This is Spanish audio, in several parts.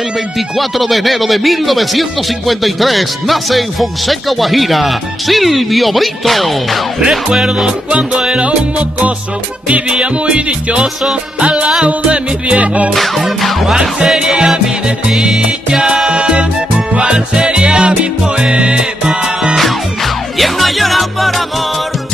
El 24 de enero de 1953 nace en Fonseca, Guajira, Silvio Brito. Recuerdo cuando era un mocoso, vivía muy dichoso al lado de mis viejos. ¿Cuál sería mi desdicha? ¿Cuál sería mi poema? ¿Quién no ha llorado por amor?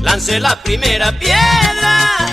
Lance la primera piedra.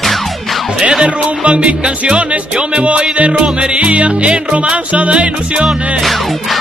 Derrumban mis canciones, yo me voy de romería en romanza de ilusiones.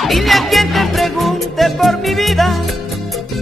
Dile a quien te pregunte por mi vida,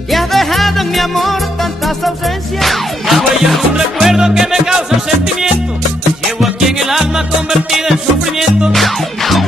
que has dejado en mi amor tantas ausencias. La huella es un recuerdo que me causa sentimiento. Llevo aquí en el alma convertida en sufrimiento.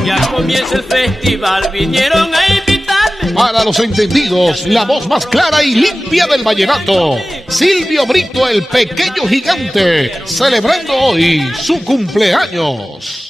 Ya comienza el festival, vinieron a invitarme. Para los entendidos, la voz más clara y limpia del vallenato. Silvio Brito, el pequeño gigante, celebrando hoy su cumpleaños.